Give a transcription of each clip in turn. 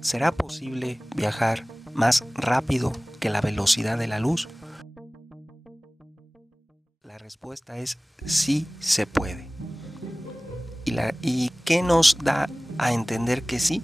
¿Será posible viajar más rápido que la velocidad de la luz? La respuesta es sí se puede. ¿Y, la, ¿Y qué nos da a entender que sí?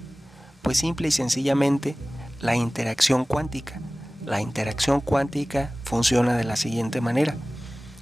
Pues simple y sencillamente la interacción cuántica. La interacción cuántica funciona de la siguiente manera.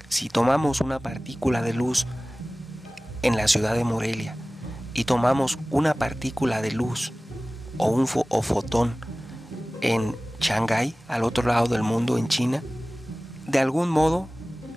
Si tomamos una partícula de luz en la ciudad de Morelia y tomamos una partícula de luz o un fotón en Shanghái, al otro lado del mundo, en China, de algún modo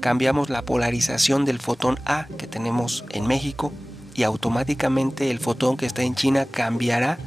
cambiamos la polarización del fotón A que tenemos en México y automáticamente el fotón que está en China cambiará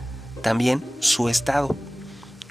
también su estado.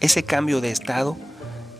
Ese cambio de estado,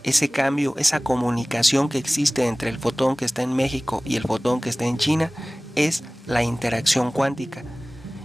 ese cambio, esa comunicación que existe entre el fotón que está en México y el fotón que está en China es la interacción cuántica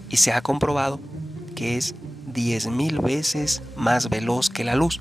y se ha comprobado que es 10.000 veces más veloz que la luz.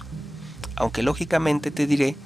Aunque lógicamente te diré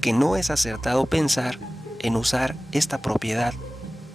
que no es acertado pensar en usar esta propiedad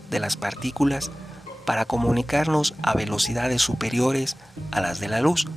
de las partículas para comunicarnos a velocidades superiores a las de la luz,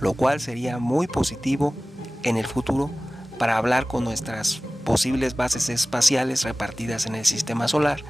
lo cual sería muy positivo en el futuro para hablar con nuestras posibles bases espaciales repartidas en el sistema solar.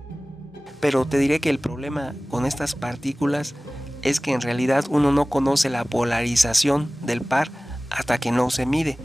Pero te diré que el problema con estas partículas es que en realidad uno no conoce la polarización del par hasta que no se mide,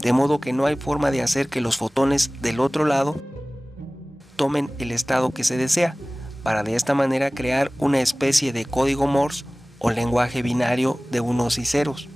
de modo que no hay forma de hacer que los fotones del otro lado tomen el estado que se desea, para de esta manera crear una especie de código Morse o lenguaje binario de unos y ceros.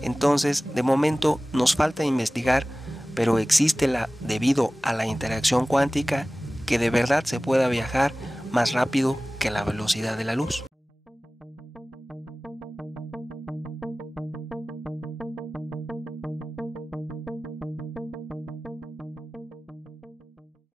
Entonces, de momento nos falta investigar, pero existe la debido a la interacción cuántica que de verdad se pueda viajar más rápido que la velocidad de la luz.